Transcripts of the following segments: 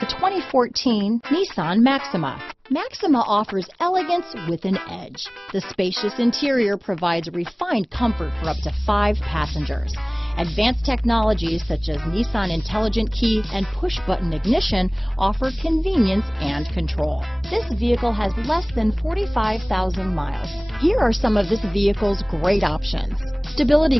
The 2014 Nissan Maxima. Maxima offers elegance with an edge. The spacious interior provides refined comfort for up to five passengers. Advanced technologies such as Nissan Intelligent Key and push-button ignition offer convenience and control. This vehicle has less than 45,000 miles. Here are some of this vehicle's great options. Stability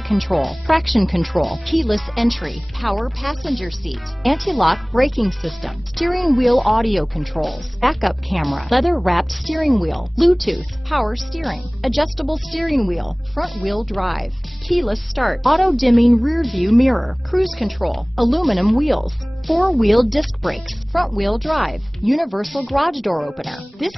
control, traction control, keyless entry, power passenger seat, anti-lock braking system, steering wheel audio controls, backup camera, leather wrapped steering wheel, Bluetooth, power steering, adjustable steering wheel, front wheel drive, keyless start, auto dimming rear view mirror, cruise control, aluminum wheels, four-wheel disc brakes, front-wheel drive, universal garage door opener. This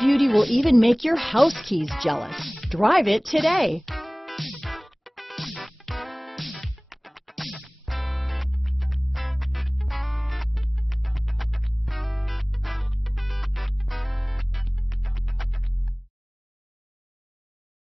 beauty will even make your house keys jealous. Drive it today.